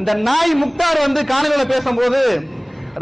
இந்த நாய் முக்தார் வந்து காணொலியில பேசும்போது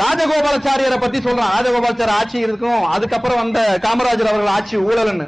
ராஜகோபாலாச்சாரியரை பத்தி சொல்றான். ராஜகோபாலாச்சாரிய ஆட்சி இருக்கும். அதுக்கப்புறம் வந்த காமராஜர் அவர்கள் ஆட்சி ஊழல்னு.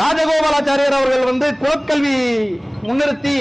ராஜகோபாலாச்சாரியர் அவர்கள் வந்து குலக்கல்வி முன்னிறுத்தி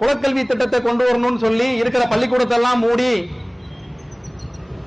குலக்கல்வி திட்டத்தை கொண்டு வரணும்னு சொல்லி இருக்கிற பள்ளிக்கூடத்தெல்லாம் மூடி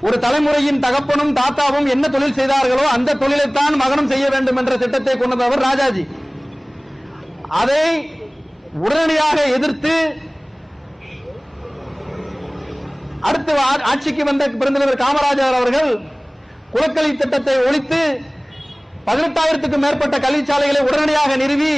ஒரு தலைமுறையின் தகப்பனும் தாத்தாவும் என்ன தொழில் செய்தார்களோ அந்த தொழிலைத்தான் மகனும் செய்ய வேண்டும் என்ற திட்டத்தை கொண்டு வந்தவர் ராஜாஜி. அதை உடனடியாக எதிர்த்து அடுத்து ஆட்சிக்கு வந்த பெருந்தலைவர் காமராஜர் அவர்கள் குலக்கல்வி திட்டத்தை ஒழித்து பதினெட்டாயிரத்துக்கும் மேற்பட்ட கல்விச்சாலைகளை உடனடியாக நிறுவி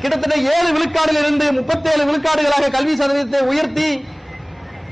கிட்டத்தட்ட ஏழு விழுக்காடில் இருந்து முப்பத்தேழு விழுக்காடுகளாக கல்வி சதவீதத்தை உயர்த்தி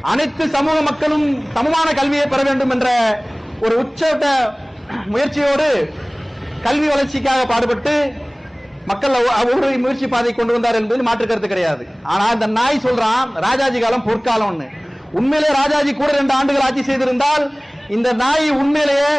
அனைத்து சமூக மக்களும் சமமான கல்வியை பெற வேண்டும் என்ற ஒரு உச்சோட்ட முயற்சியோடு கல்வி வளர்ச்சிக்காக பாடுபட்டு மக்கள் அவ- ஒரு முயற்சி பாதை கொண்டு வந்தார் என்பதில் மாற்று கருத்து கிடையாது. ஆனா அந்த நாய் சொல்றான் ராஜாஜி காலம் பொற்காலம்னு உண்மையிலே ராஜாஜி கூட ரெண்டு ஆண்டுகள் ஆட்சி செய்திருந்தால் இந்த நாய் உண்மையிலேயே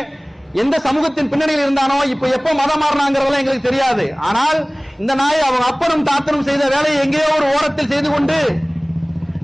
எந்த சமூகத்தின் பின்னணியில் இருந்தானோ இப்ப எப்ப மதம் மாறினாங்கிறதெல்லாம் எங்களுக்கு தெரியாது. ஆனால் இந்த நாய் அவங்க அப்பனும் தாத்தனும் செய்த வேலையை எங்கேயோ ஒரு ஓரத்தில் செய்து கொண்டு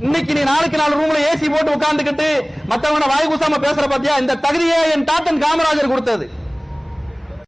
இன்னைக்கு நீ நாளுக்கு நாலு ரூம்ல ஏசி போட்டு உட்கார்ந்துக்கிட்டு மத்தவன வாய் கூசாம பேசுற பாத்தியா? இந்த தகுதியை என் தாத்தன் காமராஜர் கொடுத்தது.